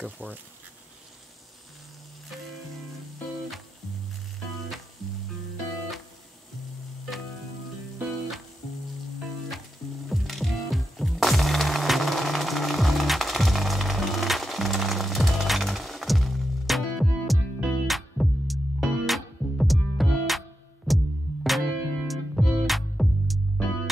Go for it.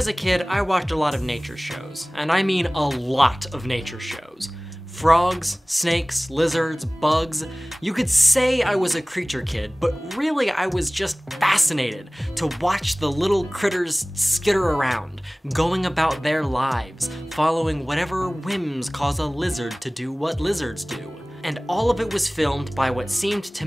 Was a kid, I watched a lot of nature shows, and I mean a lot of nature shows. Frogs, snakes, lizards, bugs. You could say I was a creature kid, but really I was just fascinated to watch the little critters skitter around, going about their lives, following whatever whims cause a lizard to do what lizards do. And all of it was filmed by what seemed to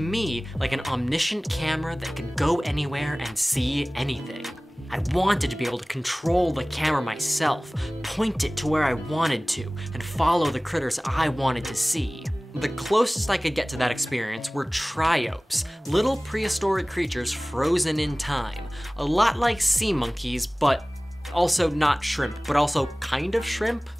me like an omniscient camera that could go anywhere and see anything. I wanted to be able to control the camera myself, point it to where I wanted to, and follow the critters I wanted to see. The closest I could get to that experience were triops, little prehistoric creatures frozen in time. A lot like sea monkeys, but also not shrimp, but also kind of shrimp?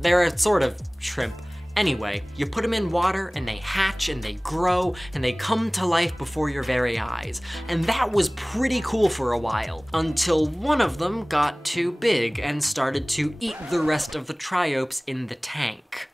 They're a sort of shrimp. Anyway, you put them in water and they hatch and they grow and they come to life before your very eyes. And that was pretty cool for a while, until one of them got too big and started to eat the rest of the triops in the tank.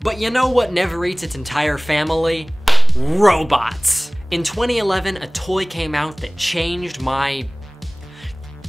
But you know what never eats its entire family? Robots. In 2011, a toy came out that changed my...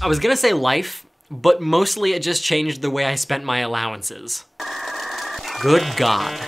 I was gonna say life, but mostly it just changed the way I spent my allowances. Good God.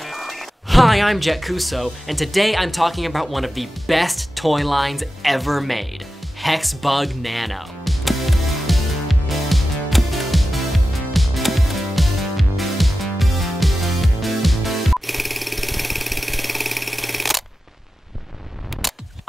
Hi, I'm Jett Kuso, and today I'm talking about one of the best toy lines ever made, Hexbug Nano.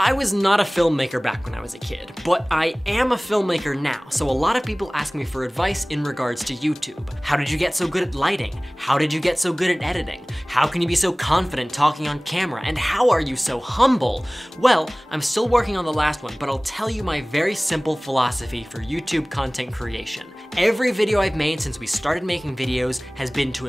I was not a filmmaker back when I was a kid, but I am a filmmaker now, so a lot of people ask me for advice in regards to YouTube. How did you get so good at lighting? How did you get so good at editing? How can you be so confident talking on camera? And how are you so humble? Well, I'm still working on the last one, but I'll tell you my very simple philosophy for YouTube content creation. Every video I've made since we started making videos has been to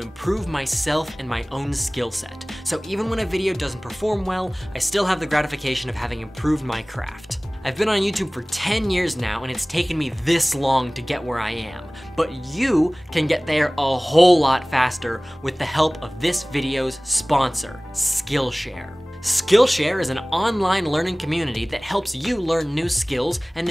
improve myself and my own skill set. So even when a video doesn't perform well, I still have the gratification of having improved my craft. I've been on YouTube for 10 years now and it's taken me this long to get where I am, but you can get there a whole lot faster with the help of this video's sponsor, Skillshare. Skillshare is an online learning community that helps you learn new skills and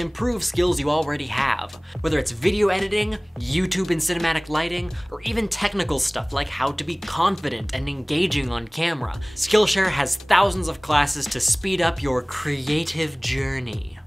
improve skills you already have. Whether it's video editing, YouTube and cinematic lighting, or even technical stuff like how to be confident and engaging on camera, Skillshare has thousands of classes to speed up your creative journey.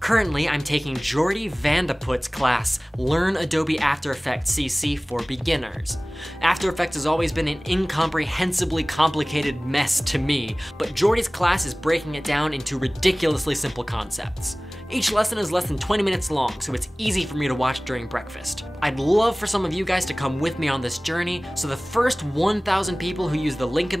Currently, I'm taking Jordy Vandeput's class, Learn Adobe After Effects CC for Beginners. After Effects has always been an incomprehensibly complicated mess to me, but Jordy's class is breaking it down into ridiculously simple concepts. Each lesson is less than 20 minutes long, so it's easy for me to watch during breakfast. I'd love for some of you guys to come with me on this journey, so the first 1,000 people who use the link in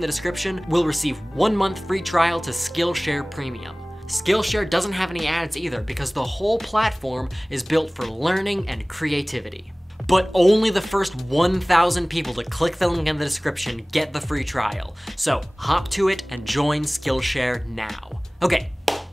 the description will receive one month free trial to Skillshare Premium. Skillshare doesn't have any ads either because the whole platform is built for learning and creativity. But only the first 1,000 people to click the link in the description get the free trial. So hop to it and join Skillshare now. Okay,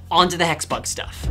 on to the Hexbug stuff.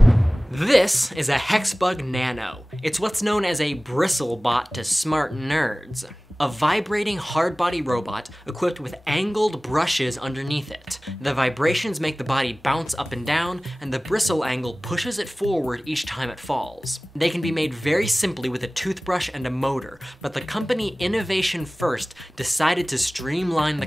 This is a Hexbug Nano. It's what's known as a bristle bot to smart nerds. A vibrating hard-body robot equipped with angled brushes underneath it. The vibrations make the body bounce up and down, and the bristle angle pushes it forward each time it falls. They can be made very simply with a toothbrush and a motor, but the company Innovation First decided to streamline the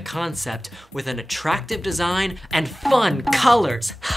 concept with an attractive design and fun colors.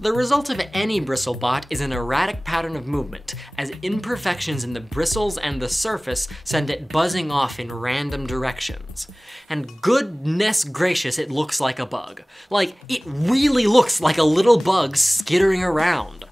the result of any bristle bot is an erratic pattern of movement, as imperfections in the bristles and the surface send it buzzing off in random directions. And goodness gracious, it looks like a bug. Like, it really looks like a little bug skittering around.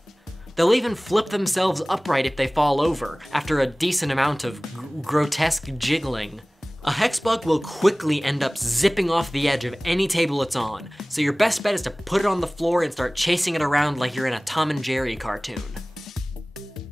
They'll even flip themselves upright if they fall over, after a decent amount of grotesque jiggling. A hexbug will quickly end up zipping off the edge of any table it's on, so your best bet is to put it on the floor and start chasing it around like you're in a Tom and Jerry cartoon.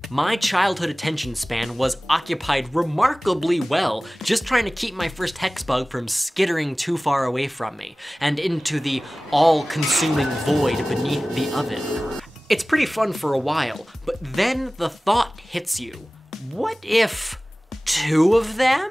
My childhood attention span was occupied remarkably well just trying to keep my first hexbug from skittering too far away from me and into the all-consuming void beneath the oven. It's pretty fun for a while, but then the thought hits you. What if two of them?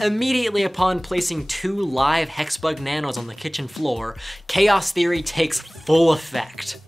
Immediately upon placing two live Hexbug Nanos on the kitchen floor, Chaos Theory takes full effect.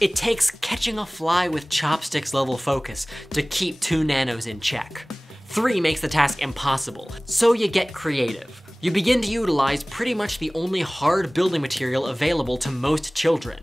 It takes catching a fly with chopsticks level focus to keep two nanos in check. Three makes the task impossible, so you get creative. You begin to utilize pretty much the only hard building material available to most children,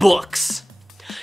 books.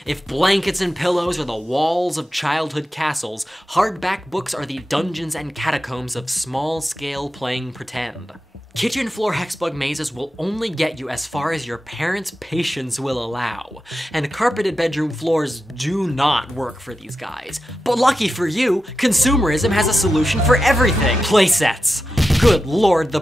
If blankets and pillows are the walls of childhood castles, hardback books are the dungeons and catacombs of small-scale playing pretend. Kitchen floor hexbug mazes will only get you as far as your parents' patience will allow, and carpeted bedroom floors do not work for these guys. But lucky for you, consumerism has a solution for everything. Playsets. Good lord, the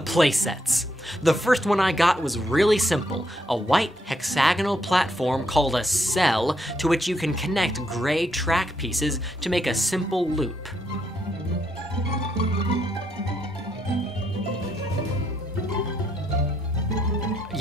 playsets. The first one I got was really simple, a white hexagonal platform called a cell to which you can connect gray track pieces to make a simple loop.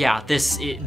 yeah, this, it,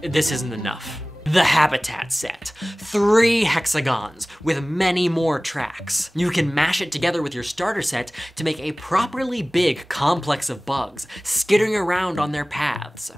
this isn't enough. The Habitat set. Three hexagons with many more tracks. You can mash it together with your starter set to make a properly big complex of bugs, skittering around on their paths.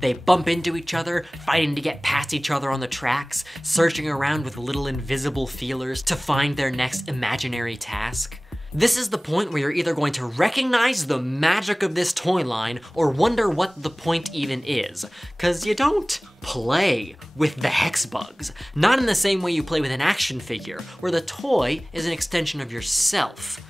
They bump into each other, fighting to get past each other on the tracks, searching around with little invisible feelers to find their next imaginary task. This is the point where you're either going to recognize the magic of this toy line or wonder what the point even is. Cause you don't play with the Hexbugs. Not in the same way you play with an action figure, where the toy is an extension of yourself.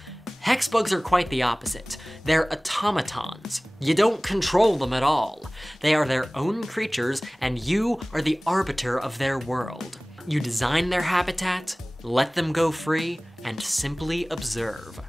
Hexbugs are quite the opposite. They're automatons. You don't control them at all. They are their own creatures, and you are the arbiter of their world. You design their habitat, let them go free, and simply observe.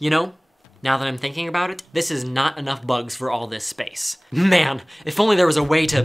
You know, now that I'm thinking about it, this is not enough bugs for all this space. Man, if only there was a way to...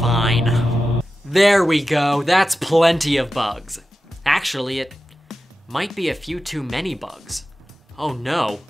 Fine. There we go, that's plenty of bugs. Actually, it might be a few too many bugs. Oh no.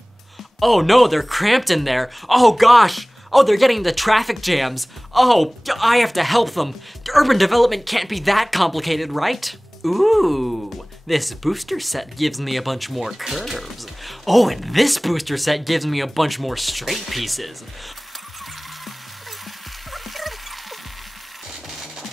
Oh no, they're cramped in there. Oh gosh, Oh, they're getting the traffic jams. Oh, I have to help them. Urban development can't be that complicated, right? Ooh, this booster set gives me a bunch more curves. Oh, and this booster set gives me a bunch more straight pieces.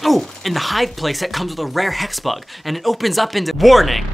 Oh, and the Hive playset comes with a rare hex bug, and it opens up into- Warning!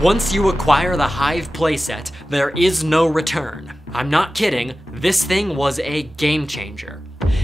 Once you acquire the Hive playset, there is no return. I'm not kidding, this thing was a game changer.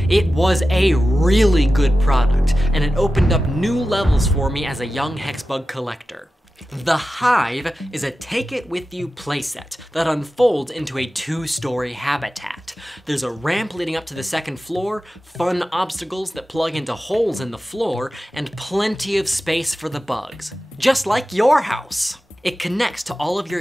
It was a really good product, and it opened up new levels for me as a young Hexbug collector. The Hive is a take it with you playset that unfolds into a two-story habitat. There's a ramp leading up to the second floor, fun obstacles that plug into holes in the floor, and plenty of space for the bugs. Just like your house. It connects to all of your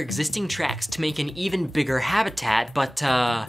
existing tracks to make an even bigger habitat, but uh,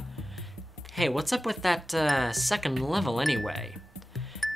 hey, what's up with that uh, second level anyway?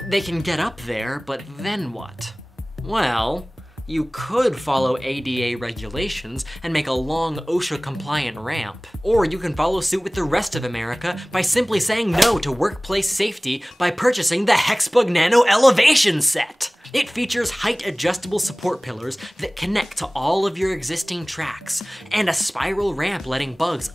They can get up there, but then what? Well, you could follow ADA regulations and make a long OSHA compliant ramp. Or you can follow suit with the rest of America by simply saying no to workplace safety by purchasing the Hexbug Nano Elevation Set. It features height adjustable support pillars that connect to all of your existing tracks, and a spiral ramp letting bugs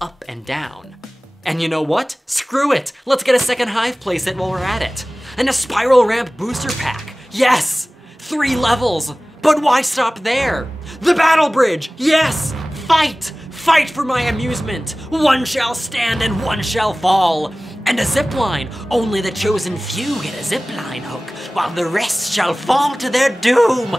up and down. And you know what? Screw it! Let's get a second Hive playset while we're at it. And a spiral ramp booster pack. Yes! Three levels! But why stop there? The battle bridge! Yes! Fight! Fight for my amusement! One shall stand and one shall fall! And a zip line! Only the chosen few get a zip line hook, while the rest shall fall to their doom!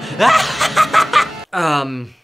um...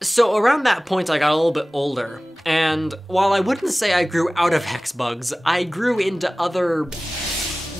So around that point I got a little bit older, and while I wouldn't say I grew out of hex bugs, I grew into other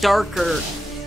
darker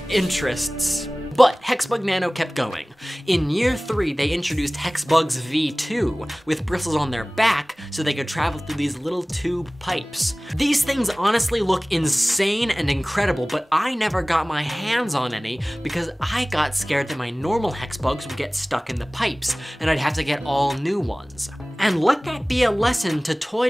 interests. But Hexbug Nano kept going. In year 3, they introduced Hexbugs V2, with bristles on their back so they could travel through these little tube pipes. These things honestly look insane and incredible, but I never got my hands on any because I got scared that my normal Hexbugs would get stuck in the pipes, and I'd have to get all new ones. And let that be a lesson to toy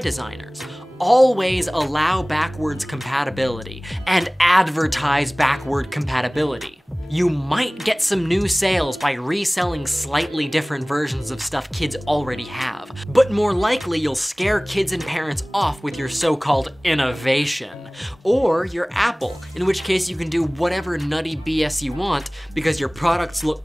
designers always allow backwards compatibility and advertise backward compatibility. You might get some new sales by reselling slightly different versions of stuff kids already have, but more likely you'll scare kids and parents off with your so-called innovation. Or your Apple, in which case you can do whatever nutty BS you want because your products look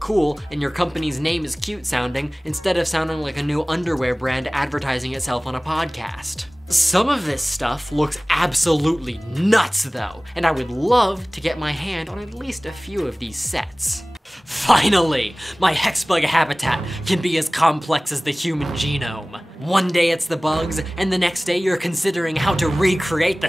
cool and your company's name is cute sounding instead of sounding like a new underwear brand advertising itself on a podcast. Some of this stuff looks absolutely nuts though, and I would love to get my hand on at least a few of these sets. Finally, my hexbug habitat can be as complex as the human genome. One day it's the bugs, and the next day you're considering how to recreate the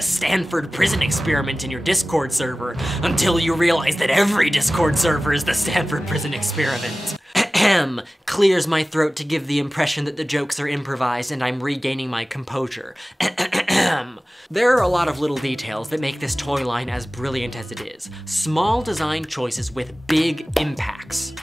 Stanford prison experiment in your Discord server, until you realize that every Discord server is the Stanford prison experiment. Ahem clears my throat to give the impression that the jokes are improvised and I'm regaining my composure. there are a lot of little details that make this toy line as brilliant as it is. Small design choices with big impacts.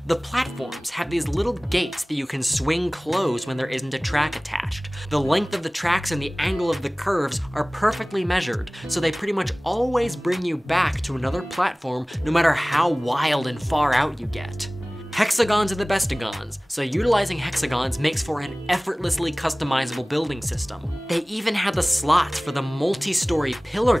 The platforms have these little gates that you can swing close when there isn't a track attached. The length of the tracks and the angle of the curves are perfectly measured, so they pretty much always bring you back to another platform no matter how wild and far out you get. Hexagons are the bestagons, so utilizing hexagons makes for an effortlessly customizable building system. They even had the slots for the multi-story pillar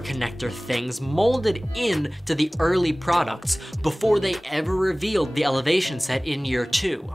connector things molded in to the early products before they ever revealed the elevation set in year two.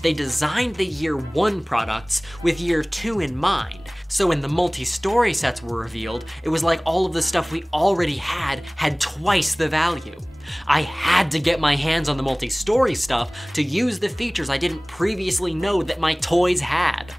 They designed the year one products with year two in mind, so when the multi-story sets were revealed, it was like all of the stuff we already had had twice the value. I had to get my hands on the multi-story stuff to use the features I didn't previously know that my toys had.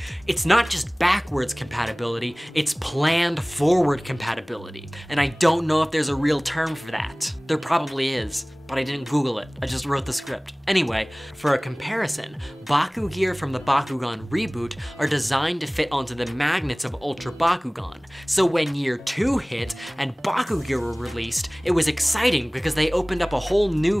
It's not just backwards compatibility, it's planned forward compatibility. And I don't know if there's a real term for that. There probably is but I didn't Google it. I just wrote the script. Anyway, for a comparison, Baku gear from the Bakugan reboot are designed to fit onto the magnets of Ultra Bakugan. So when year two hit and Baku gear were released, it was exciting because they opened up a whole new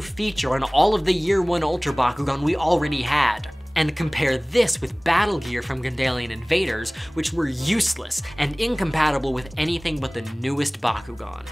feature on all of the year one Ultra Bakugan we already had and compare this with battle gear from Gundalian Invaders, which were useless and incompatible with anything but the newest Bakugan.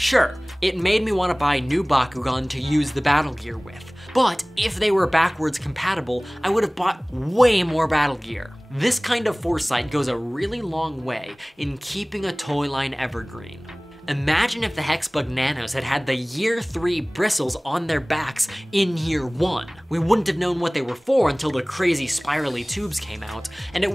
Sure, it made me want to buy new Bakugan to use the battle gear with, but if they were backwards compatible, I would have bought way more battle gear. This kind of foresight goes a really long way in keeping a toy line evergreen. Imagine if the Hexbug Nanos had had the year 3 bristles on their backs in year 1. We wouldn't have known what they were for until the crazy spirally tubes came out, and it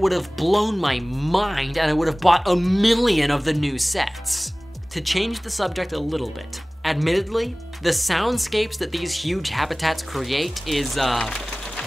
would have blown my mind and I would have bought a million of the new sets to change the subject a little bit. Admittedly, the soundscapes that these huge habitats create is, uh,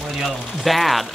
Where are the other ones? bad.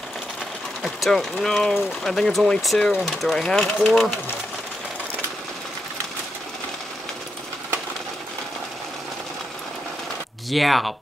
I don't know. I think it's only two. Do I have four? Yeah,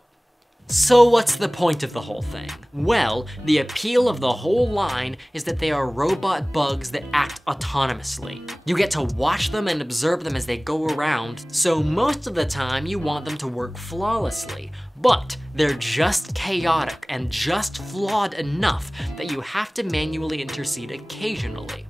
so what's the point of the whole thing? Well, the appeal of the whole line is that they are robot bugs that act autonomously. You get to watch them and observe them as they go around, so most of the time you want them to work flawlessly. But they're just chaotic and just flawed enough that you have to manually intercede occasionally.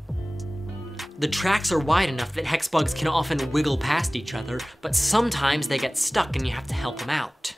The tracks are wide enough that hexbugs can often wiggle past each other, but sometimes they get stuck and you have to help them out.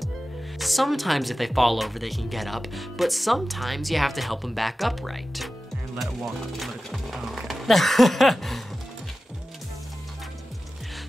Sometimes if they fall over, they can get up, but sometimes you have to help them back upright. And let it walk. Let it go. Oh, okay.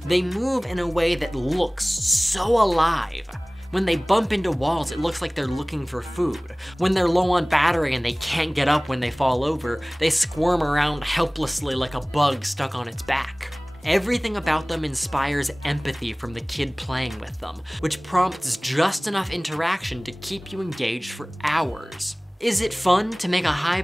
They move in a way that looks so alive. When they bump into walls, it looks like they're looking for food. When they're low on battery and they can't get up when they fall over, they squirm around helplessly like a bug stuck on its back. Everything about them inspires empathy from the kid playing with them, which prompts just enough interaction to keep you engaged for hours. Is it fun to make a high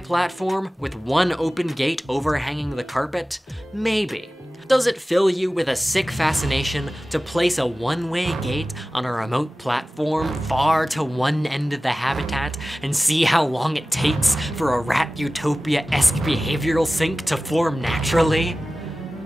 platform with one open gate overhanging the carpet? Maybe. Does it fill you with a sick fascination to place a one-way gate on a remote platform far to one end of the habitat and see how long it takes for a rat utopia-esque behavioral sink to form naturally?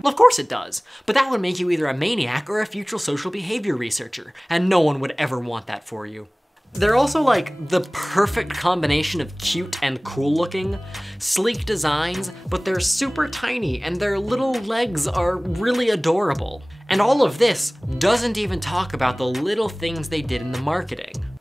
Well, of course it does, but that would make you either a maniac or a future social behavior researcher, and no one would ever want that for you. They're also like the perfect combination of cute and cool looking, sleek designs, but they're super tiny and their little legs are really adorable. And all of this doesn't even talk about the little things they did in the marketing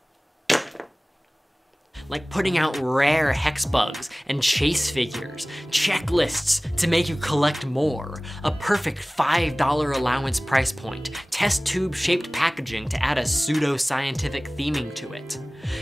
like putting out rare hex bugs and chase figures, checklists to make you collect more, a perfect $5 allowance price point, test tube shaped packaging to add a pseudo-scientific theming to it.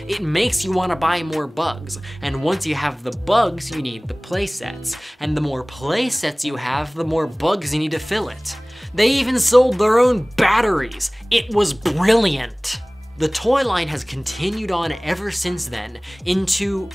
It makes you want to buy more bugs, and once you have the bugs, you need the playsets, and the more playsets you have, the more bugs you need to fill it. They even sold their own batteries. It was brilliant. The toy line has continued on ever since then into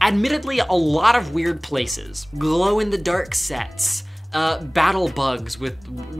admittedly a lot of weird places. Glow in the dark sets, uh, battle bugs with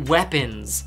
weapons,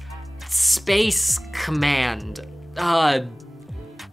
space command, uh,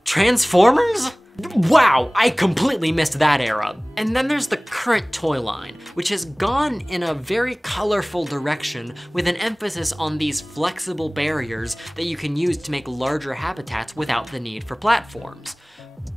Transformers? Wow, I completely missed that era. And then there's the current toy line, which has gone in a very colorful direction with an emphasis on these flexible barriers that you can use to make larger habitats without the need for platforms.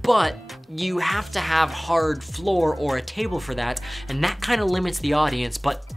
But you have to have hard floor or a table for that, and that kind of limits the audience, but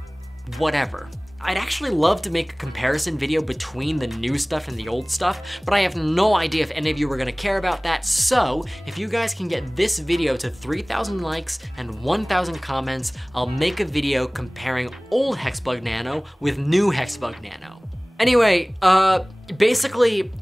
whatever. I'd actually love to make a comparison video between the new stuff and the old stuff, but I have no idea if any of you are gonna care about that, so if you guys can get this video to 3,000 likes and 1,000 comments, I'll make a video comparing old Hexbug Nano with new Hexbug Nano. Anyway, uh, basically,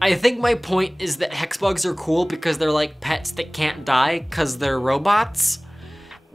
I think my point is that Hexbugs are cool because they're like pets that can't die because they're robots.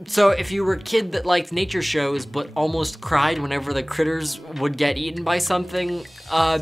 So if you were a kid that liked nature shows but almost cried whenever the critters would get eaten by something, uh,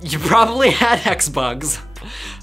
you probably had hex bugs.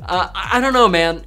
Uh, I don't know, man.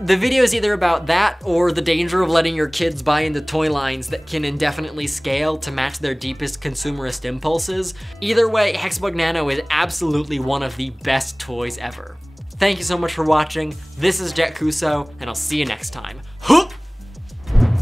The video is either about that or the danger of letting your kids buy into toy lines that can indefinitely scale to match their deepest consumerist impulses. Either way, Hexbug Nano is absolutely one of the best toys ever. Thank you so much for watching. This is Jett Kuso, and I'll see you next time. Huh!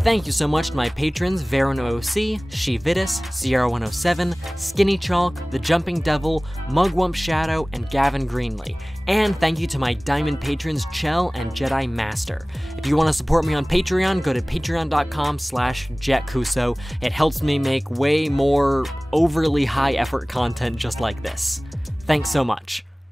Thank you so much to my patrons Varron OC, SheVitus, Sierra107, Skinny Chalk, The Jumping Devil, Mugwump Shadow, and Gavin Greenly. And thank you to my diamond patrons Chell and Jedi Master. If you want to support me on Patreon, go to patreon.com slash jettkuso. It helps me make way more overly high effort content just like this. Thanks so much.